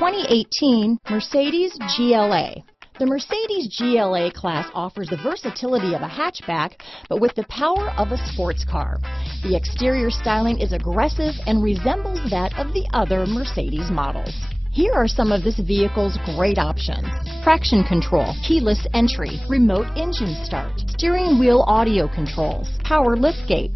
2018 Mercedes GLA. The Mercedes GLA class offers the versatility of a hatchback, but with the power of a sports car. The exterior styling is aggressive and resembles that of the other Mercedes models. Here are some of this vehicle's great options. Traction control, keyless entry, remote engine start, steering wheel audio controls, power liftgate,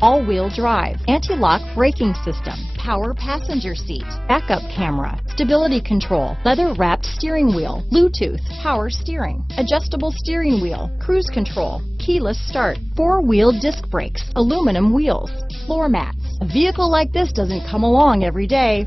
all-wheel drive, anti-lock braking system, power passenger seat, backup camera, stability control, leather-wrapped steering wheel, Bluetooth, power steering, adjustable steering wheel, cruise control, keyless start, four-wheel disc brakes, aluminum wheels, floor mats. A vehicle like this doesn't come along every day.